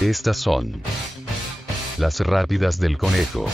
Estas son las rápidas del conejo.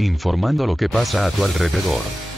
Informando lo que pasa a tu alrededor.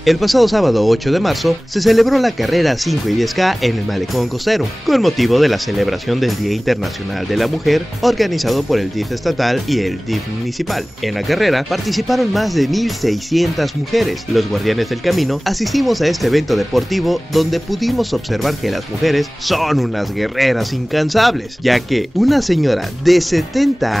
El pasado sábado 8 de marzo se celebró la carrera 5 y 10K en el Malecón Costero, con motivo de la celebración del Día Internacional de la Mujer, organizado por el DIF estatal y el DIF municipal. En la carrera participaron más de 1.600 mujeres. Los guardianes del camino asistimos a este evento deportivo donde pudimos observar que las mujeres son unas guerreras incansables, ya que una señora de 70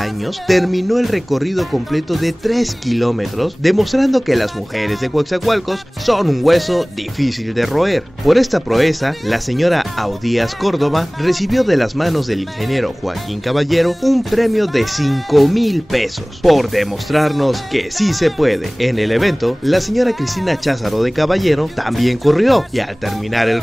años terminó el recorrido completo de 3 kilómetros, demostrando que las mujeres de Coaxacualcos son un hueso difícil de roer. Por esta proeza, la señora Audías Córdoba recibió de las manos del ingeniero Joaquín Caballero un premio de 5 mil pesos por demostrarnos que sí se puede. En el evento, la señora Cristina Cházaro de Caballero también corrió y al terminar el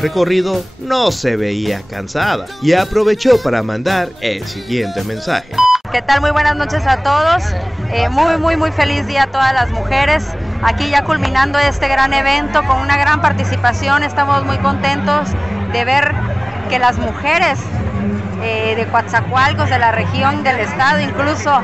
recorrido no se veía cansada y aprovechó para mandar el siguiente mensaje. ¿Qué tal? Muy buenas noches a todos. Eh, muy, muy, muy feliz día a todas las mujeres. Aquí ya culminando este gran evento con una gran participación. Estamos muy contentos de ver que las mujeres eh, de Coatzacoalcos, de la región, del estado, incluso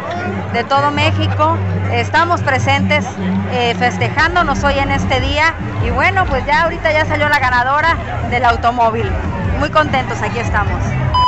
de todo México, estamos presentes eh, festejándonos hoy en este día. Y bueno, pues ya ahorita ya salió la ganadora del automóvil. Muy contentos, aquí estamos.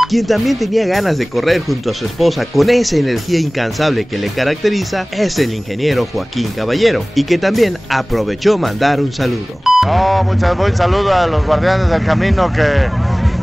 Quien también tenía ganas de correr junto a su esposa con esa energía incansable que le caracteriza es el ingeniero Joaquín Caballero, y que también aprovechó mandar un saludo. No, muchas buen saludo a los guardianes del camino que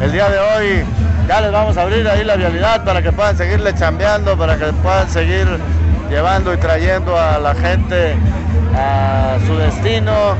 el día de hoy ya les vamos a abrir ahí la vialidad para que puedan seguirle chambeando, para que puedan seguir llevando y trayendo a la gente a su destino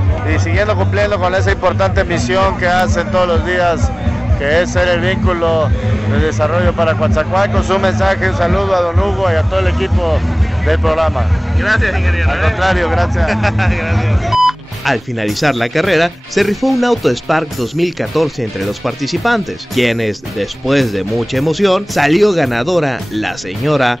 y siguiendo cumpliendo con esa importante misión que hacen todos los días que es ser el vínculo de desarrollo para Coatzacoalcos. Un mensaje, un saludo a don Hugo y a todo el equipo del programa. Gracias, ingeniero. Al contrario, gracias. gracias. Al finalizar la carrera, se rifó un auto Spark 2014 entre los participantes, quienes, después de mucha emoción, salió ganadora la señora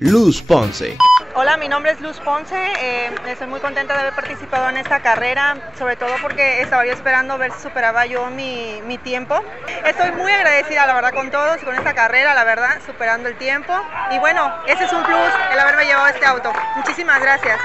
Luz Ponce. Hola, mi nombre es Luz Ponce. Eh, estoy muy contenta de haber participado en esta carrera, sobre todo porque estaba yo esperando ver si superaba yo mi, mi tiempo. Estoy muy agradecida, la verdad, con todos, con esta carrera, la verdad, superando el tiempo. Y bueno, ese es un plus, el haberme llevado este auto. Muchísimas gracias.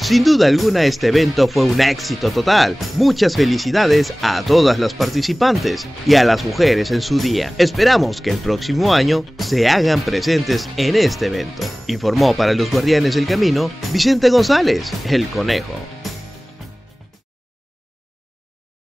Sin duda alguna este evento fue un éxito total. Muchas felicidades a todas las participantes y a las mujeres en su día. Esperamos que el próximo año se hagan presentes en este evento. Informó para los Guardianes del Camino Vicente González, el conejo.